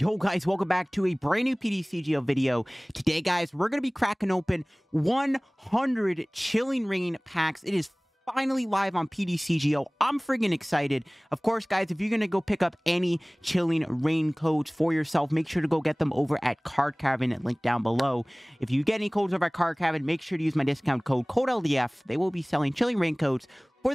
Yo guys, welcome back to a brand new PTCGO video. Today guys, we're going to be cracking open 100 Chilling Reign packs. It is finally live on PTCGO. I'm friggin' excited. Of course, guys, if you're going to go pick up any Chilling Reign codes for yourself, make sure to go get them over at Card Cavern, link down below. If you get any codes over at Card Cavern, make sure to use my discount code, CODELDF. They will be selling Chilling Reign codes for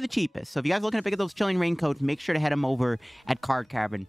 the cheapest. So if you guys are looking to pick up those Chilling Reign codes, make sure to head them over at Card Cavern.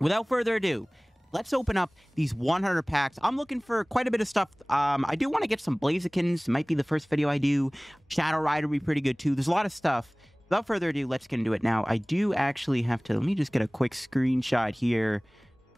Without further ado, let's open up these 100 packs. I'm looking for quite a bit of stuff. Um, I do want to get some Blazikens. Might be the first video I do. Shadow Rider would be pretty good too. There's a lot of stuff. Without further ado, let's get into it now. I do actually have to, let me just get a quick screenshot here.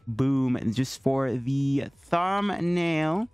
Boom, just for the thumbnail.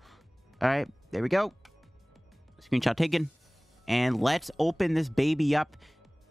All right, there we go. Screenshot taken. And let's open this baby up.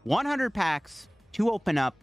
100 packs to open up.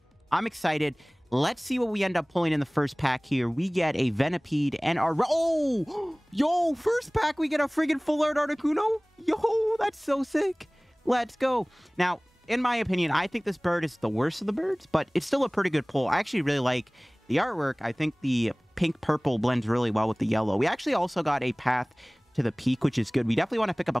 I'm excited. Let's see what we end up pulling in the first pack here. We get a Venipede and our... Oh! Yo, first pack, we get a friggin' full art Articuno. Yo, that's so sick. Let's go. Now, in my opinion, I think this bird is the worst of the birds, but it's still a pretty good pull. I actually really like the artwork. I think the pink-purple blends really well with the yellow. We actually also got a Path to the Peak, which is good. We definitely want to pick up a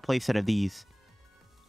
playset of these.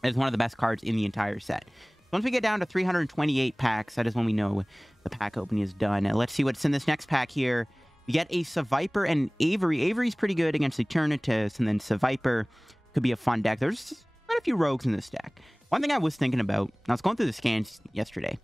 It's one of the best cards in the entire set. Once we get down to 328 packs, that is when we know the pack opening is done. Let's see what's in this next pack here. We get a Seviper and Avery. Avery's pretty good against Eternatus, and then Seviper could be a fun deck. There's quite a few rogues in this deck. One thing I was thinking about, I was going through the scans yesterday,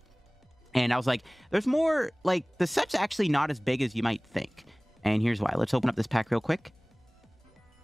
and I was like, there's more, like, the set's actually not as big as you might think. And here's why. Let's open up this pack real quick.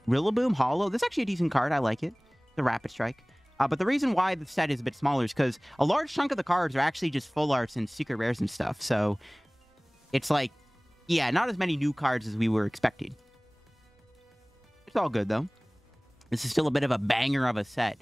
Rillaboom Holo. This is actually a decent card. I like it. The Rapid Strike. Uh, but the reason why the set is a bit smaller is because a large chunk of the cards are actually just full arts and secret rares and stuff. So it's like, yeah, not as many new cards as we were expecting. It's all good, though. This is still a bit of a banger of a set.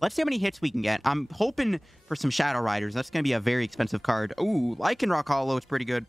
Let's see how many hits we can get. I'm hoping for some Shadow Riders. That's going to be a very expensive card. Ooh, Lycanroc Holo is pretty good.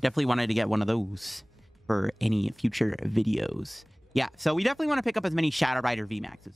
Definitely wanted to get one of those for any future videos. Yeah, so we definitely want to pick up as many Shadow Rider VMAXs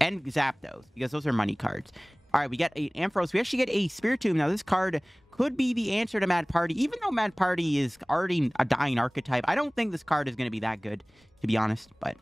and Zapdos because those are money cards. All right, we get an Ampharos. We actually get a Spiritomb. Now, this card could be the answer to Mad Party. Even though Mad Party is already a dying archetype, I don't think this card is going to be that good, to be honest. But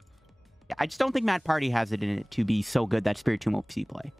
I just don't think Mad Party has it in it to be so good that Spiritomb will see play.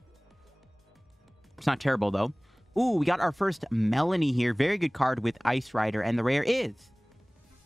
It's not terrible, though. Ooh, we got our first Melanie here. Very good card with Ice Rider. And the rare is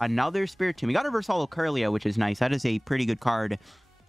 another Spiritomb. We got a Versalo Kirlia, which is nice. That is a pretty good card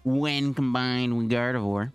when combined with Gardevoir.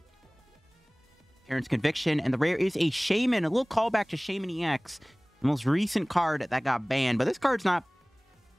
Karen's Conviction, and the rare is a Shaymin. A little callback to Shaymin EX, the most recent card that got banned. But this card's not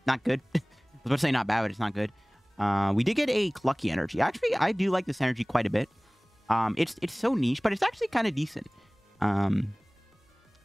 not good. I was about to say not bad, but it's not good. Uh, we did get a Clucky Energy. Actually, I do like this energy quite a bit. Um, it's it's so niche, but it's actually kind of decent. Um,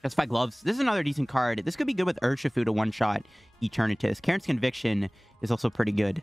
Justify Gloves. This is another decent card. This could be good with Urshifu to one-shot Eternatus. Karen's Conviction is also pretty good.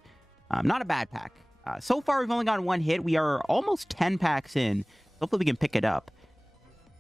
Um, not a bad pack. Uh, so far, we've only gotten one hit. We are almost 10 packs in. Hopefully, we can pick it up.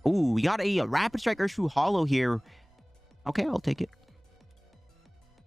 Ooh, we got a, a Rapid Strike Urshifu Holo here. Okay, I'll take it.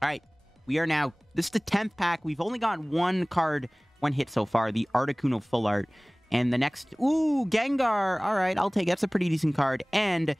All right, we are now... This is the 10th pack. We've only gotten one card, one hit so far, the Articuno Full Art. And the next... Ooh, Gengar. All right, I'll take it. That's a pretty decent card. And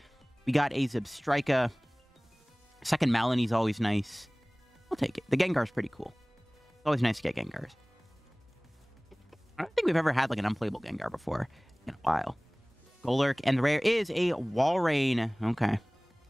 we got a Zebstrika. Second Melanie's always nice. I'll take it. The Gengar's pretty cool. It's always nice to get Gengars. I don't think we've ever had like an unplayable Gengar before in a while. Golurk, and the rare is a Walrein. Okay.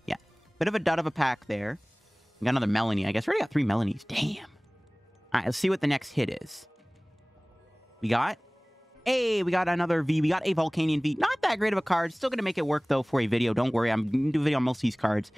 Yeah. Bit of a dud of a pack there. We got another Melanie. I guess we already got three Melanies. Damn. All right, let's see what the next hit is. We got... Hey, we got another V. We got a Volcanion V. Not that great of a card. Still going to make it work, though, for a video. Don't worry. I'm going to do a video on most of these cards.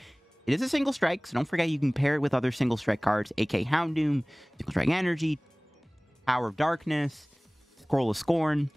It is a single strike, so don't forget you can pair it with other single strike cards. AK Houndoom, Single Strike Energy, Power of Darkness, Scroll of Scorn,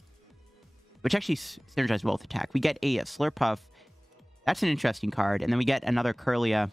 which actually synergizes well with attack. We get a, Slurpuff. That's an interesting card. And then we get another Kirlia.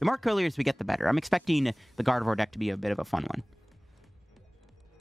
The more Kirlias we get, the better. I'm expecting the Gardevoir deck to be a bit of a fun one.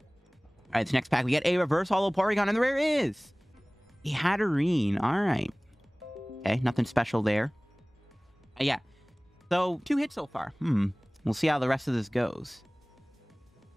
All right, this next pack, we get a Reverse Holo Porygon, and the rare is a Hatterene. All right. Okay, nothing special there. Uh, yeah. So, two hits so far. Hmm. We'll see how the rest of this goes.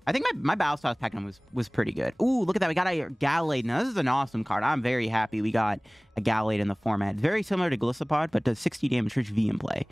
I think my, my Battle Packing was, was pretty good. Ooh, look at that. We got a Gallade. Now, this is an awesome card. I'm very happy we got a Gallade in the format. Very similar to Golisopod, but does 60 damage for V in play.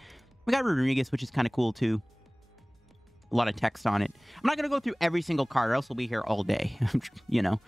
We got Rodriguez, which is kind of cool, too. a lot of text on it. I'm not gonna go through every single card, or else we'll be here all day. you know.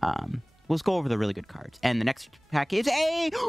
Um, let's go over the really good cards. And the next pack is a.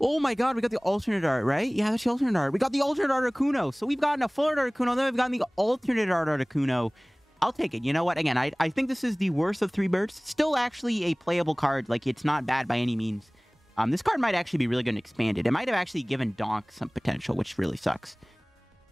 Oh my god, we got the alternate art, right? Yeah, that's the alternate art. We got the alternate art Articuno. So we've gotten a full art Articuno, then we've gotten the alternate art Articuno. I'll take it. You know what? Again, I, I think this is the worst of three birds. Still actually a playable card. Like, it's not bad by any means. Um, this card might actually be really good and expanded. It might have actually given Donk some potential, which really sucks.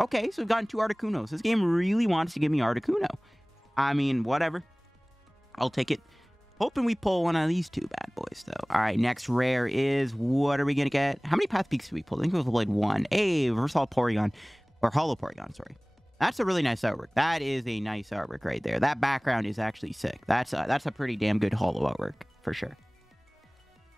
Okay, so we've gotten two Articunos. This game really wants to give me Articuno. I mean, whatever. I'll take it. Hoping we pull one of these two bad boys, though. All right, next rare is... What are we going to get? How many Path Peaks do we pull? I think we've played one. A Versal Porygon. Or Holo Porygon, sorry. That's a really nice artwork. That is a nice artwork right there. That background is actually sick. That's a, that's a pretty damn good holo artwork, for sure.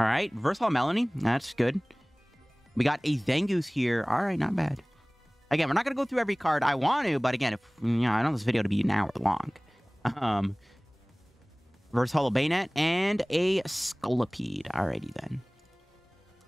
All right, Versal Melanie. That's good. We got a Zangoose here. All right, not bad. Again, we're not going to go through every card I want to, but again, if you know, I don't want this video to be an hour long. Um, Reverse Holo Bayonet and a Scolipede. Alrighty then.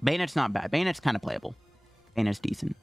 Bayonet's not bad. Bayonet's kind of playable. Bayonet's decent.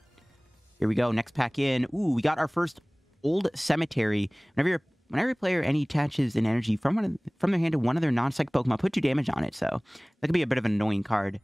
Here we go. Next pack in. Ooh, we got our first Old Cemetery. Whenever whenever a player any attaches an energy from one of, from their hand to one of their non-psychic Pokemon, put two damage on it. So that could be a bit of an annoying card.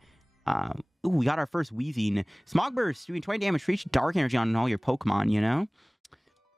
Um, ooh, we got our first Weezing. Smog Burst, doing 20 damage for each dark energy on all your Pokemon, you know?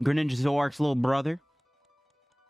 Greninja Zoroark's little brother.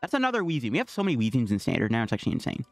That's another Weezing. We have so many Weezings in Standard now. It's actually insane.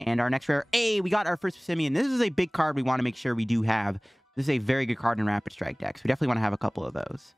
And our next rare, hey, we got our first Simeon. This is a big card we want to make sure we do have. This is a very good card in Rapid Strike decks. We definitely want to have a couple of those.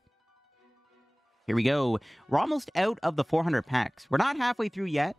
Here we go. We're almost out of the 400 packs. We're not halfway through yet,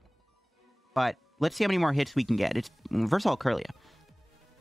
but let's see how many more hits we can get. It's mm, of all Kirlia.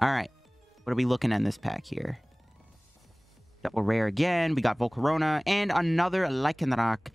All right, what are we looking at in this pack here? Double rare again. We got Volcarona and another Lycanroc.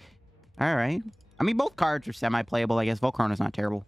All right. I mean, both cards are semi-playable, I guess. Volcarona's not terrible.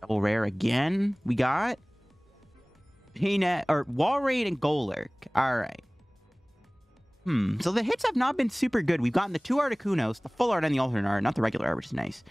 Double rare again. We got Peanut or Walrein and Golurk. All right. Hmm. So the hits have not been super good. We've gotten the two Articunos, the full art and the alternate art, not the regular art, which is nice.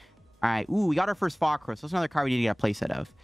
All right. Ooh, we got our first Fog Crystal. That's another card we need to get a playset of.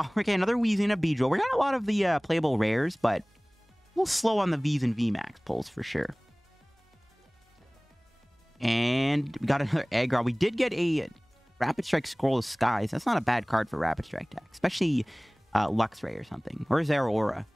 Oh, okay, another Weezing, a Beedrill. We got a lot of the uh, playable rares, but we'll slow on the V's and VMAX pulls for sure. And we got another Aggron. We did get a Rapid Strike Scroll of Skies. That's not a bad card for Rapid Strike deck, especially uh, Luxray or something. Or Zeraora.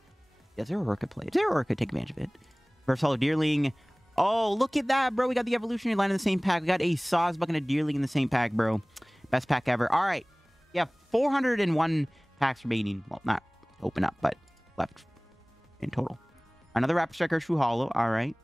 Yeah, Zeraora could play. Zeraora could take advantage of it. Versal Deerling. Oh, look at that, bro. We got the Evolutionary line in the same pack. We got a Sawsbuck and a Deerling in the same pack, bro. Best pack ever. All right. Yeah, 401 packs remaining. Well, not open up, but left in total. Another Rapid Striker True Hollow. All right.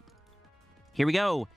Here we go.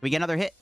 We get another hit.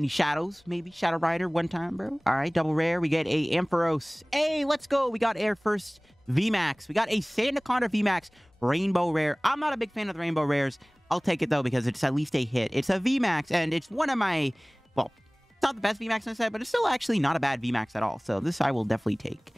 Any shadows, maybe? Shadow Rider one time, bro. All right, double rare. We get a Ampharos. Hey, let's go. We got Air First VMAX. We got a Sandaconda VMAX Rainbow Rare. I'm not a big fan of the Rainbow Rares. I'll take it, though, because it's at least a hit. It's a VMAX, and it's one of my... Well, it's not the best VMAX in the set, but it's still actually not a bad VMAX at all. So this I will definitely take.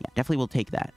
Yeah, definitely will take that.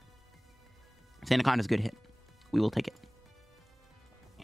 Sandaconda's a good hit. We will take it.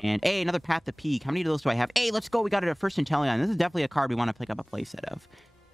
And hey, another Path to Peak. How many of those do I have? Hey, let's go. We got it at first Inteleon. This is definitely a card we want to pick up a playset of.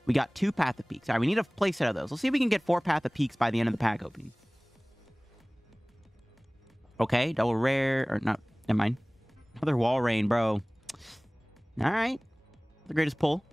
We got two Path to Peaks. All right, we need a playset of those. Let's see if we can get four Path to Peaks by the end of the pack opening. Okay, double rare. Or not. Never mind. Another Walrein, bro. All right. The greatest pull.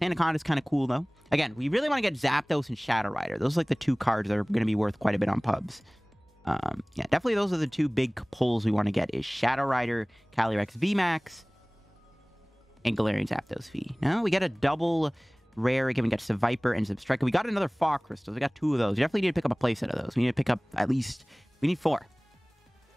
Sandaconda is kind of cool, though. Again, we really want to get Zapdos and Shadow Rider. Those are like the two cards that are going to be worth quite a bit on pubs. Um, yeah, definitely those are the two big pulls we want to get is Shadow Rider, Calyrex VMAX, and Galarian Zapdos V. Now we get a double rare. Again, we got some Viper and some Striker. We got another Fog Crystals. We got two of those. We definitely need to pick up a playset of those. We need to pick up at least... We need four.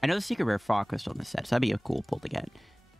I know the secret rare Fog Crystal in this set, so that'd be a cool pull to get.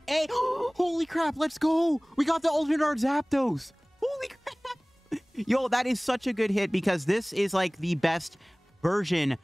Hey! Holy crap, let's go! We got the alternate art Zapdos! Holy crap! Yo, that is such a good hit because this is like the best version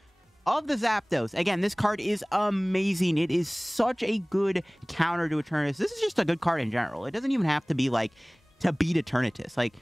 of the Zapdos. Again, this card is amazing. It is such a good counter to Eternatus. This is just a good card in general. It doesn't even have to be like to beat Eternatus. Like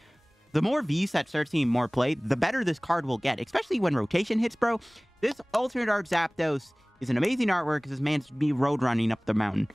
the more V's that starts seeing more play, the better this card will get, especially when rotation hits, bro. This alternate art Zapdos is an amazing artwork because this man's be road running up the mountain.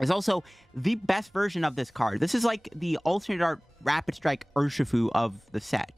It's also the best version of this card. This is like the alternate art Rapid Strike Urshifu of the set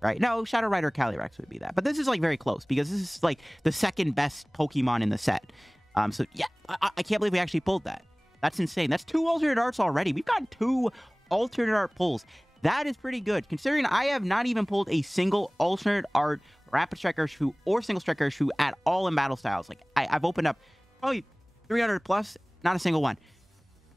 right? No, Shadow Rider Calyrex would be that. But this is like very close because this is like the second best Pokemon in the set. Um, so yeah, I, I can't believe we actually pulled that. That's insane. That's two alternate arts already. We've got two alternate art pulls. That is pretty good, considering I have not even pulled a single alternate art rapid striker Urshifu or single striker Urshifu at all in battle styles. Like I, I've opened up probably 300 plus, not a single one.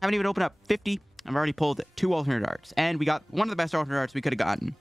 Haven't even opened up 50. I've already pulled two alternate arts, and we got one of the best alternate arts we could have gotten.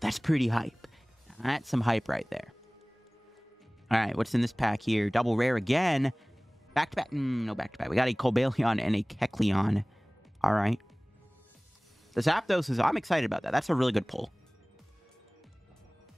That's pretty hype. That's some hype right there. All right, what's in this pack here? Double rare again. Back to back. Mm, no, back to back. We got a Cobalion and a Kecleon. All right. The Zapdos is. I'm excited about that. That's a really good pull.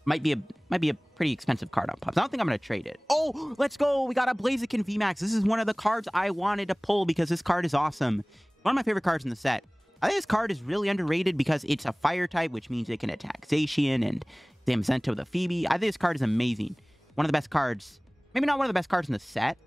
Might be a might be a pretty expensive card on pops. I don't think I'm gonna trade it. Oh, let's go. We got a Blaziken VMAX. This is one of the cards I wanted to pull because this card is awesome. One of my favorite cards in the set. I think this card is really underrated because it's a fire type, which means it can attack Zacian and Zamazenta with a Phoebe. I think this card is amazing. One of the best cards. Maybe not one of the best cards in the set.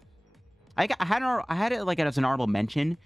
I, got, I had an, I had it like as an honorable mention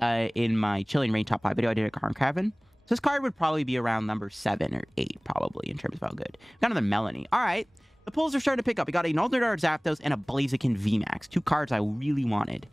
uh, in my Chilling Reign top five video I did at Karnkraven. So this card would probably be around number seven or eight, probably, in terms of how good. Got another Melanie. All right. The pulls are starting to pick up. We got an Alternate Art Zapdos and a Blaziken VMAX. Two cards I really wanted.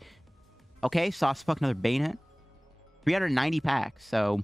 Okay, Sawsbuck, another Bayonet. 390 packs. So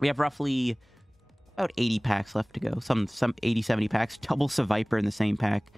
we have roughly about 80 packs left to go. Some some 80, 70 packs. Double Seviper in the same pack.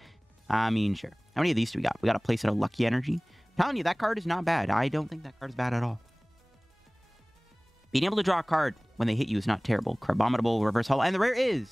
I mean, sure. How many of these do we got? We got a place at a Lucky Energy. I'm telling you, that card is not bad. I don't think that card is bad at all. Being able to draw a card when they hit you is not terrible. Crabominable, Reverse Holo, and the rare is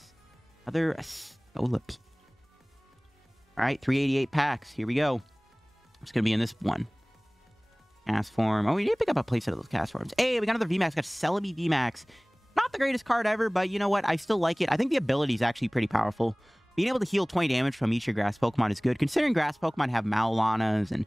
another Stolip. All right, 388 packs. Here we go. It's going to be in this one. Castform. Oh, we did pick up a playset of those Castforms. Hey, we got another VMAX. Got Celebi VMAX. Not the greatest card ever, but you know what? I still like it. I think the ability is actually pretty powerful. Being able to heal 20 damage from each of your grass Pokemon is good, considering grass Pokemon have Maulanas and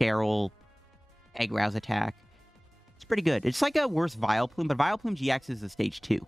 Cheryl, Eggrouse attack. It's pretty good. It's like a worse Vileplume, but Vileplume GX is a stage 2.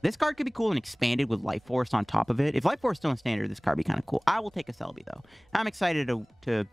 This card could be cool and expanded with Life Force on top of it. If Life Force still in standard, this card would be kind of cool. I will take a Celebi, though. I'm excited to, to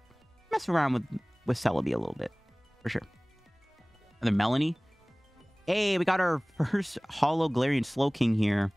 mess around with, with Celebi a little bit, for sure. Another Melanie. Hey, we got our first Holo Galarian Slowking here.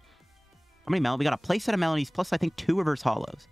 How many Mel? We got a playset of Melanies, plus I think two Reverse Holos.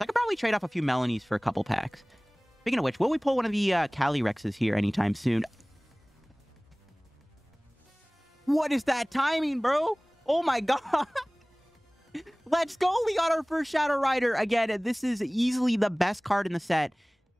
I could probably trade off a few Melanies for a couple packs. Speaking of which, will we pull one of the uh, Calyrexes here anytime soon? What is that timing, bro? Oh my god. Let's go. We got our first Shadow Rider. Again, this is easily the best card in the set.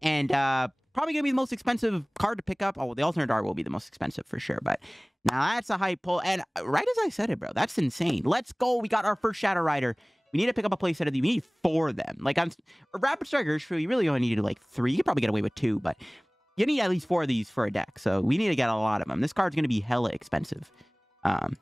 And uh, probably going to be the most expensive card to pick up. Oh, the alternate art will be the most expensive for sure. But now that's a hype pull. And uh, right as I said it, bro, that's insane. Let's go. We got our first Shadow Rider. We need to pick up a playset of these. We need four of them. Like, I'm Rapid Strikers, you really only needed like three. You could probably get away with two, but you need at least four of these for a deck. So we need to get a lot of them. This card's going to be hella expensive. Um,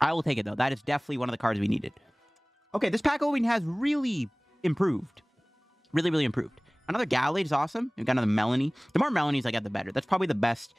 I will take it, though. That is definitely one of the cards we needed. Okay, this pack opening has really improved. Really, really improved. Another Gallade is awesome. We've got another Melanie. The more Melanies I get, the better. That's probably the best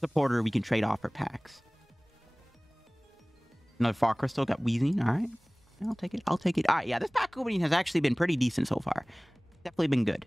supporter we can trade off for packs. Another Fog Crystal. Got Weezing. All right. I'll take it. I'll take it. All right, yeah. This pack opening has actually been pretty decent so far. Definitely been good.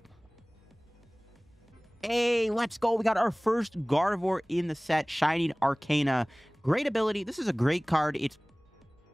Hey, let's go. We got our first Gardevoir in the set. Shining Arcana. Great ability. This is a great card. It's,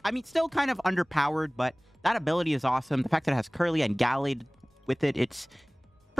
I mean, still kind of underpowered, but that ability is awesome. The fact that it has Kirlia and Gallade with it, it's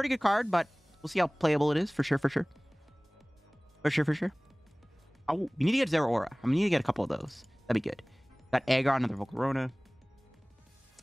pretty good card, but we'll see how playable it is for sure, for sure. For sure, for sure. Oh, we need to get Zeraora. I mean, we need to get a couple of those. That'd be good. Got Aggron, another Volcarona. All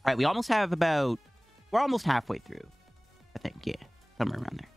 right, we almost have about... We're almost halfway through. I think, yeah. Somewhere around there.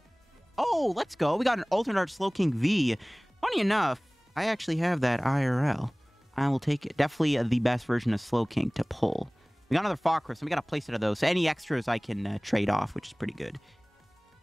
Oh, let's go. We got an Alternate Art Slowking V. Funny enough, I actually have that IRL. I will take it. Definitely the best version of Slowking to pull. We got another Fog Crystal, and we got a place out of those. So any extras I can uh, trade off, which is pretty good.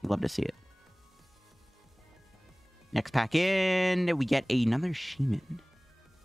Love to see it. Next pack in, we get another Shaymin.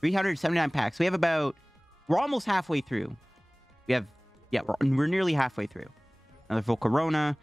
379 packs. We have about... We're almost halfway through. We have... Yeah, we're, we're nearly halfway through. Another Volcarona.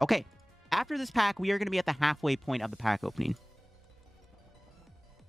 Okay. After this pack, we are going to be at the halfway point of the pack opening.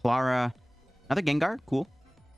Klara. Another Gengar. Cool.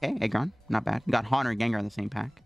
Okay, Aggron. Not bad. We got Haunter and Gengar in the same pack.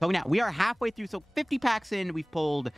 So now, we are halfway through. So 50 packs in, we've pulled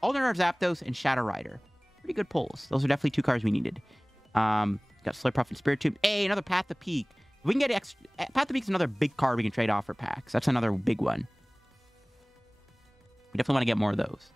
Alternate Zapdos and Shadow Rider. Pretty good pulls. Those are definitely two cards we needed. Um, got Slurpuff and Spiritomb. Hey, another Path of Peak. If we can get extra... Eh, Path of Peak's another big card we can trade off for packs. That's another big one. We definitely want to get more of those.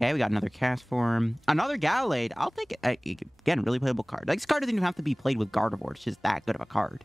Okay, we got another cast Castform. Another Gallade. I'll take it. Again, really playable card. Like, this card doesn't even have to be played with Gardevoir. It's just that good of a card.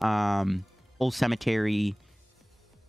Um, Old Cemetery.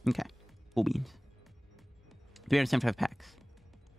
Okay. Cool beans. 375 packs.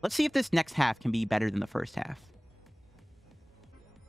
Let's see if this next half can be better than the first half.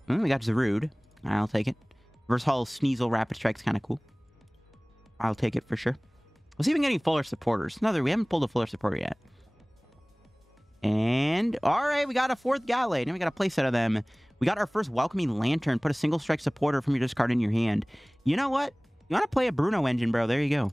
Hmm, we got Zarude. I'll take it. Versatile Sneasel Rapid Strike's kind of cool. I'll take it for sure. Let's see if we can get any fuller supporters. Another, we haven't pulled a fuller supporter yet. And, all right, we got a fourth Gallade. And we got a playset of them. We got our first Welcoming Lantern. Put a single strike supporter from your discard in your hand. You know what? You want to play a Bruno engine, bro. There you go.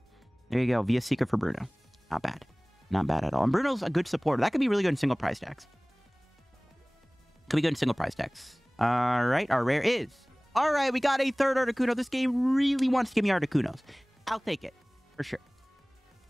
There you go. VS Seeker for Bruno. Not bad. Not bad at all. And Bruno's a good supporter. That could be really good in single prize decks. Could be good in single prize decks. All right. Our rare is. All right. We got a third Articuno. This game really wants to give me Articunos. I'll take it. For sure.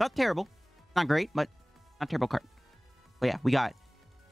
Not terrible. Not great, but not terrible card. But yeah, we got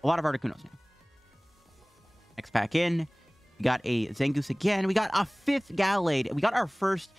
a lot of Articunos now. Next pack in. We got a Zangoose again. We got a fifth Gallade. We got our first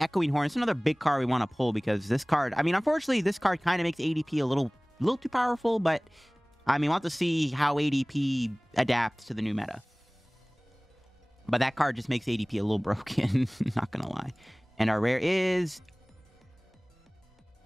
Echoing Horn. It's another big card we want to pull because this card... I mean, unfortunately, this card kind of makes ADP a little, little too powerful, but... I mean, we want to see how ADP adapts to the new meta. But that card just makes ADP a little broken. Not gonna lie. And our rare is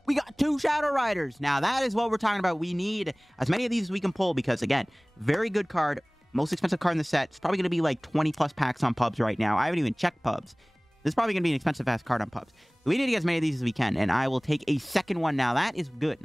we got two Shadow Riders. Now, that is what we're talking about. We need as many of these as we can pull because, again, very good card. Most expensive card in the set. It's probably going to be like 20 plus packs on pubs right now. I haven't even checked pubs. This is probably going to be an expensive ass card on pubs. We need to get as many of these as we can, and I will take a second one now. That is good.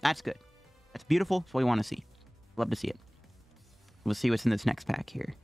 That's good. That's beautiful. That's what we want to see. Love to see it. We'll see what's in this next pack here.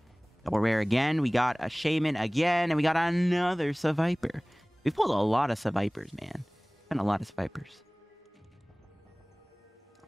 Double rare again. We got a Shaymin again, and we got another Seviper. We've pulled a lot of Sevipers, man been a lot of Vipers.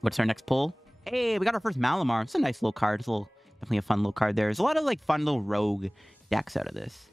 What's our next pull? Hey, we got our first Malamar. It's a nice little card. It's a little, definitely a fun little card there. There's a lot of like fun little rogue decks out of this.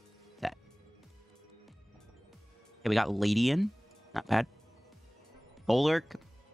Okay, we got Ladian. Not bad. Bolark.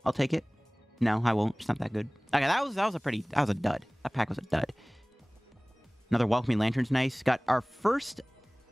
I'll take it. No, I won't. It's not that good. Okay, that was that was a pretty that was a dud. That pack was a dud. Another Welcoming Lantern's nice. Got our first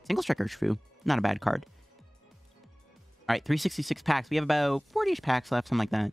single striker Urshifu. Not a bad card. All right, 366 packs. We have about 40-ish packs left, something like that.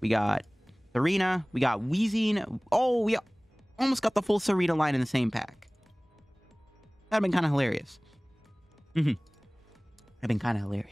We got Serena. We got Weezing. Oh, we almost got the full Serena line in the same pack. That'd been kind of hilarious. Mm-hmm. That'd been kind of hilarious.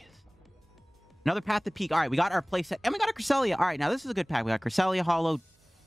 Another Path to Peak. All right, we got our playset. And we got a Cresselia. All right, now this is a good pack. We got Cresselia, Holo.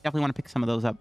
Definitely want to pick some of those up.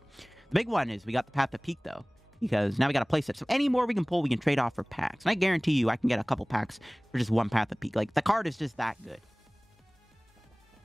The big one is we got the Path to Peak, though because now we got a playset. So any more we can pull, we can trade off for packs. And I guarantee you I can get a couple packs for just one Path to Peak. Like, the card is just that good.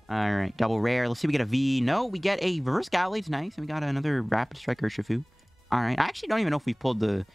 All right, double rare. Let's see we get a V. No, we get a reverse Gallade's nice. And we got another Rapid Strike Urshifu. All right, I actually don't even know if we pulled the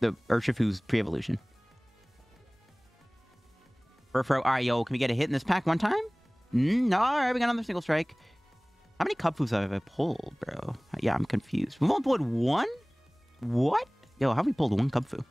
the Urshifu's pre-evolution. All right, yo, can we get a hit in this pack one time? Mm, all right, we got another single strike. How many Kubfus have I pulled, bro? Yeah, I'm confused. We've only pulled one? What? Yo, how have we pulled one Kubfu?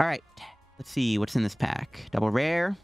Alright. Let's see what's in this pack. Double rare.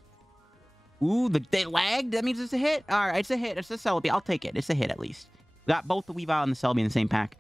Ooh, the, they lagged? That means it's a hit? Alright, it's a hit. It's a Celebi. I'll take it. It's a hit at least. We got both the Weavile and the Celebi in the same pack.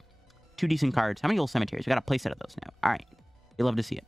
Two decent cards. How many old cemeteries? We got a playset of those now. Alright. You love to see it.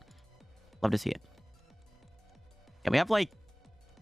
Love to see it. Yeah, we have like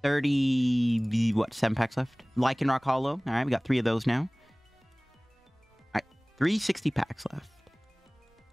30, what, seven packs left? Lycanroc Holo. Alright, we got three of those now. All right, 360 packs left.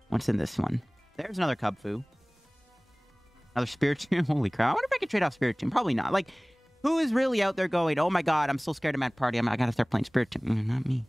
What's in this one? There's another Kubfu. Another Spiritomb. Holy crap. I wonder if I could trade off Spiritomb. Probably not. Like, who is really out there going, oh my god, I'm so scared of Mad Party. I'm, I gotta start playing Spiritomb. Mm, not me.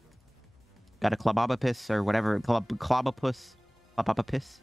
Got a Clubobopus or whatever. Club Clubopus. Clubopus.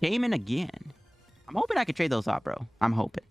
Shaymin again. I'm hoping I could trade those off, bro. I'm hoping.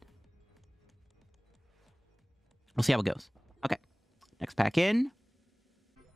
We'll see how it goes. Okay. Next pack in.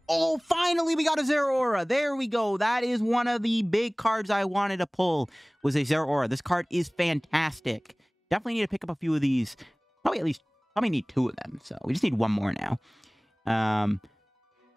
Oh, finally we got a Zeraora. There we go. That is one of the big cards I wanted to pull was a Zeraora. This card is fantastic. Definitely need to pick up a few of these. Probably at least, probably need two of them. So we just need one more now. Um,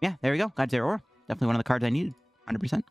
yeah, there we go. Got Zeraora. Definitely one of the cards I needed. 100%.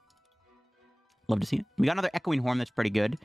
Love to see it. We got another Echoing Horn that's pretty good.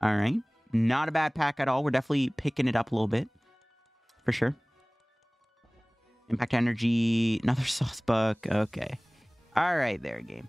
All right. Not a bad pack at all. We're definitely picking it up a little bit. For sure. Impact Energy, another sauce Sawsbuck. Okay. All right, there, game.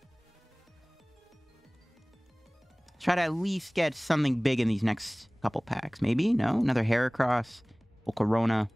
Try to at least get something big in these next couple packs. Maybe? No? Another Heracross. Or Corona.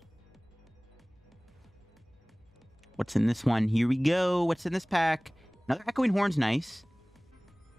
What's in this one? Here we go. What's in this pack? Another Echoing Horn's nice.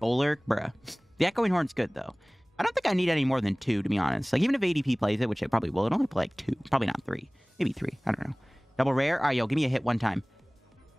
Golurk, bruh. The Echoing Horn's good, though. I don't think I need any more than two, to be honest. Like, even if ADP plays it, which it probably will, it only play like two. Probably not three. Maybe three. I don't know. Double rare? All right, yo, give me a hit one time.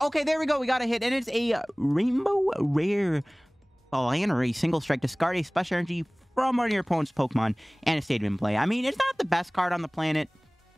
Okay, there we go. We got a hit, and it's a Rainbow Rare Blannery Single Strike. Discard a Special Energy from one of your opponent's Pokemon and a Stadium play. I mean, it's not the best card on the planet.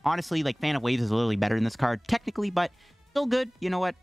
Honestly, like, Fan of Waves is literally better than this card, technically, but still good. You know what?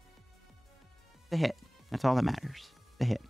The hit. That's all that matters. The hit.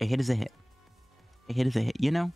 A hit is a hit. A hit is a hit, you know?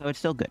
So it's still good.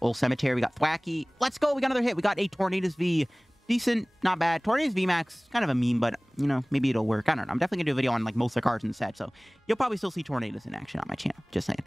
Old Cemetery, we got Thwackey. Let's go, we got another hit. We got a Tornadus V. Decent, not bad. Tornadus V Max. kind of a meme, but, you know, maybe it'll work. I don't know. I'm definitely going to do a video on, like, most of the cards in the set, so you'll probably still see Tornadus in action on my channel. Just saying.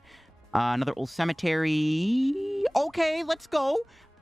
Uh, another Old Cemetery. Okay, let's go.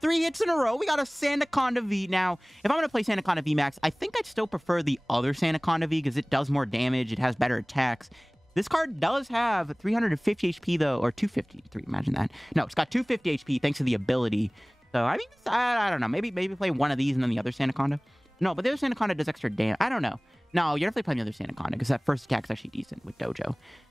Three hits in a row. We got a Sandaconda V. Now, if I'm going to play Sandaconda V Max, I think I'd still prefer the other Sandaconda V because it does more damage. It has better attacks. This card does have 350 HP, though, or 253. Imagine that. No, it's got 250 HP thanks to the ability. So, I mean, I, I don't know. Maybe maybe play one of these and then the other Sandaconda. No, but the other Sandaconda does extra damage. I don't know. No, you're definitely playing the other Sandaconda because that first attack is actually decent with Dojo.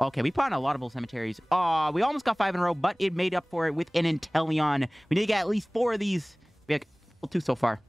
Okay, we put on a lot of old cemeteries. Aw, we almost got five in a row, but it made up for it with an Inteleon. We need to get at least four of these. We have well, two so far.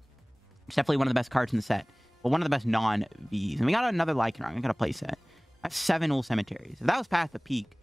It's definitely one of the best cards in the set. Well, one of the best non-Vs. And we got another Lycanroc. I got a play set. That's seven old cemeteries. If that was past the peak,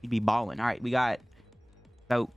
he'd be balling. All right, we got about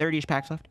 30-ish packs left.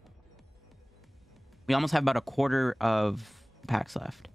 We almost have about a quarter of packs left.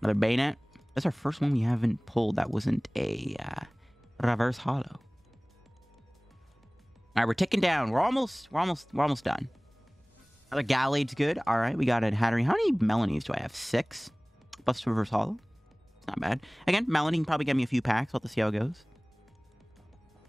Another Bayonet. That's our first one we haven't pulled that wasn't a... Uh, reverse holo. All right, we're ticking down. We're almost, we're almost, we're almost done. Another Gallade's good. All right, we got a Hatterene. How many Melanies do I have? Six. Plus reverse holo. It's not bad. Again, Melanie can probably get me a few packs. We'll have to see how it goes.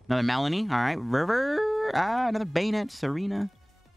Another Melanie. All right, River. Ah, another Bayonet. Serena.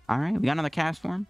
All right, we got another Castform.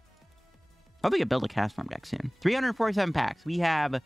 Hope we can build a Castform deck soon. 347 packs. We have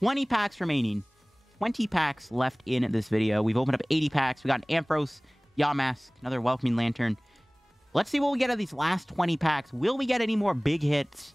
20 packs remaining. 20 packs left in this video. We've opened up 80 packs. We got an Ampharos, Yamask, another Welcoming Lantern. Let's see what we get out of these last 20 packs. Will we get any more big hits?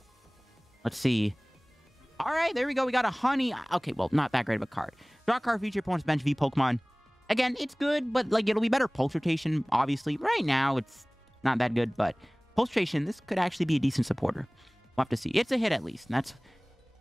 Let's see. All right, there we go. We got a Honey. Okay, well, not that great of a card. Draw card feature opponent's bench V Pokemon. Again, it's good, but like it'll be better Pulse Rotation, obviously. Right now, it's not that good, but Pulse Rotation, this could actually be a decent supporter. We'll have to see. It's a hit at least, and that's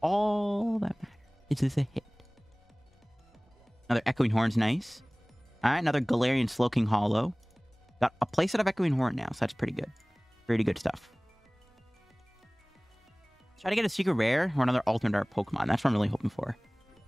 all that matters. It's just a hit. Another Echoing Horn's nice. All right, another Galarian Slowking Holo. Got a playset of Echoing Horn now, so that's pretty good. Pretty good stuff. Try to get a Secret Rare or another Alternate Art Pokemon. That's what I'm really hoping for.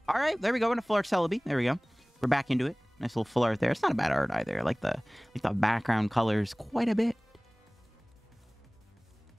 All right, there we go. In a full art Celebi. There we go. We're back into it. Nice little full art there. It's not a bad art either. I like the like the background colors quite a bit.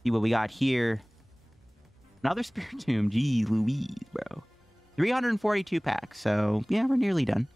See what we got here. Another Spiritomb. Jeez Louise, bro. 342 packs. So, yeah, we're nearly done.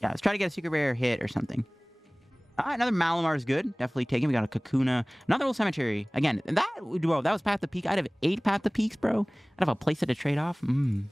Yeah, let's try to get a secret rare hit or something. Right, another Malamar is good. Definitely taken. We got a Kakuna. Another old cemetery. Again, that bro, that was Path the Peak. I'd have eight Path the Peaks, bro. I'd have a place to trade off. Mmm.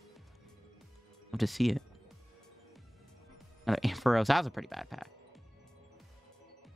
Love to see it. Another Ampharos. That was a pretty bad pack.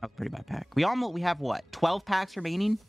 That was a pretty bad pack. We almost we have what? 12 packs remaining?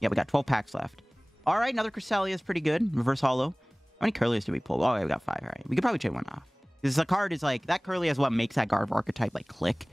Yeah, we got 12 packs left. All right, another Cresselia is pretty good. Reverse holo. How many Kirlias do we pull? Oh, yeah, we got five. All right. We could probably trade one off. Because the card is like, that Kirlia is what makes that Garv archetype like click.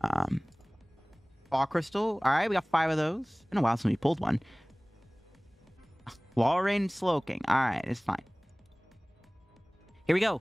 Um, Fog Crystal. All right, we got five of those. Been a while since we pulled one. Walrein Slowking. All right, it's fine. Here we go.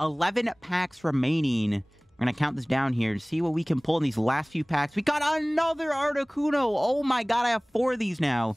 11 packs remaining. We're going to count this down here to see what we can pull in these last few packs. We got another Articuno. Oh my god, I have four of these now.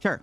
Sure.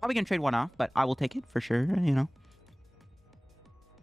Probably gonna trade one off, but I will take it for sure, you know.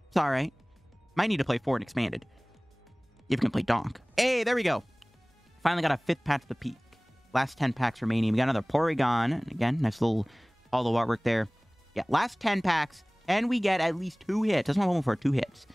It's alright. Might need to play four and expanded. If you can play Donk. Hey, there we go. Finally got a fifth patch the peak. Last 10 packs remaining. We got another Porygon. And again, nice little holo artwork there. Yeah, last 10 packs. And we get at least two hits. That's what I'm for, two hits.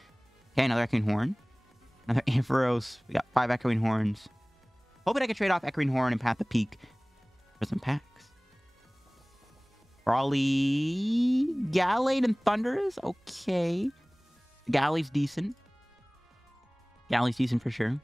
Okay, another Echoing Horn. Another Ampharos. We got five Echoing Horns. Hoping I can trade off Echoing Horn and Path the Peak for some packs. Raleigh, Gallade, and Thundurus. Okay. Galley's decent. Galley's decent for sure.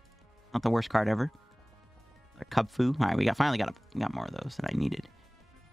Not the worst card ever. A Kubfu. All right, we got finally got a, got more of those that I needed.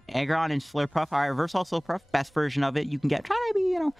Aggron and Slurpuff. All right, Reversal Slurpuff, best version of it you can get. Try to be, you know,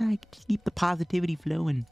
like keep the positivity flowing.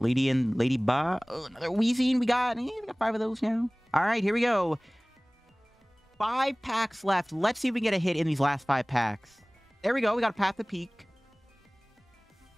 Lady and Lady Ba. Oh, another Weezing. We got, eh, we got five of those now. All right, here we go. Five packs left. Let's see if we can get a hit in these last five packs. There we go. We got a Path to Peak.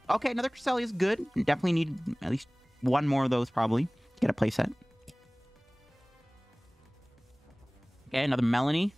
Okay, another Cresselia is good. Definitely need at least one more of those probably. Get a playset. Okay, another Melanie.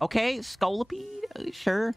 Okay, Scolipede. Sure.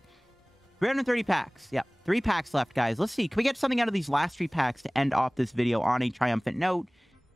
330 packs. Yeah, three packs left, guys. Let's see. Can we get something out of these last three packs to end off this video on a triumphant note?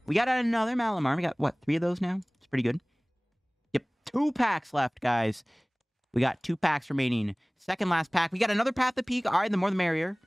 We got another Malamar. We got, what, three of those now? It's pretty good. Yep, two packs left, guys. We got two packs remaining. Second last pack. We got another Path of Peak. All right, the more the merrier.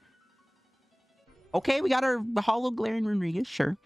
Okay, we got our Holo Galarian Rodriguez. Sure.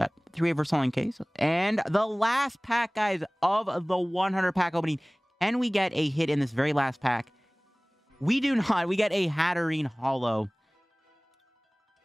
Got three of our Soling case. And the last pack, guys, of the 100 pack opening. And we get a hit in this very last pack? We do not. We get a Hatterene Holo.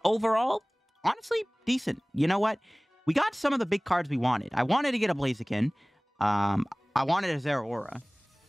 Overall, honestly, decent. You know what? We got some of the big cards we wanted. I wanted to get a Blaziken. Um, I wanted a Zeraora.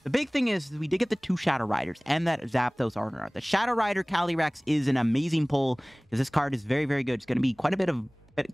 The big thing is we did get the two Shadow Riders and that Zapdos Art. The Shadow Rider Calyrex is an amazing pull because this card is very, very good. It's going to be quite a bit of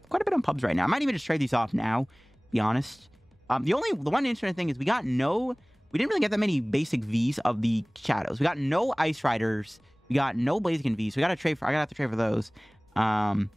quite a bit on pubs right now. I might even just trade these off now, be honest. Um, the only the one interesting thing is we got no we didn't really get that many basic Vs of the Shadows. We got no Ice Riders. We got no Blaziken Vs. We got to trade for. I got to have to trade for those. Um,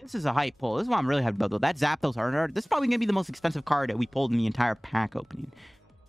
this is a hype pull. This is what I'm really happy about though. That Zapdos Art. This is probably gonna be the most expensive card that we pulled in the entire pack opening.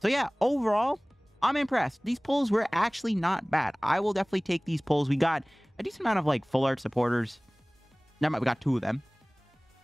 So yeah, overall, I'm impressed. These pulls were actually not bad. I will definitely take these pulls. We got a decent amount of like full art supporters. Never mind, we got two of them.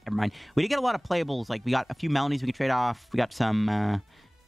Never mind. We did get a lot of playables. Like we got a few Melanies we could trade off. We got some, uh,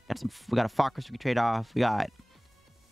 got some. We got a Farkas we could trade off. We got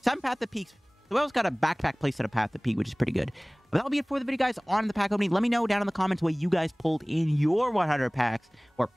some Path of Peaks. So we also got a backpack playset of Path of Peak, which is pretty good. But that'll be it for the video, guys, on the pack opening. Let me know down in the comments what you guys pulled in your 100 packs, or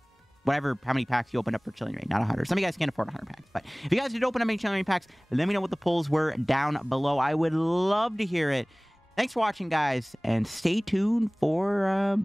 whatever, how many packs you opened up for Chilling Reign, not 100. Some of you guys can't afford 100 packs. But if you guys did open up any Chilling Reign packs, let me know what the pulls were down below. I would love to hear it. Thanks for watching, guys, and stay tuned for uh,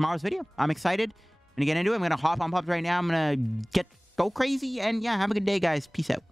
tomorrow's video. I'm excited. I'm going to get into it. I'm going to hop on pubs right now. I'm going to get go crazy. And yeah, have a good day, guys. Peace out.